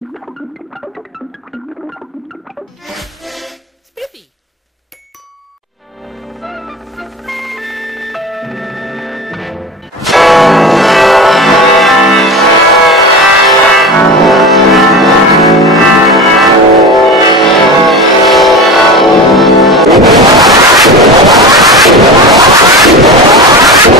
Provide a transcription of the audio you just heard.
you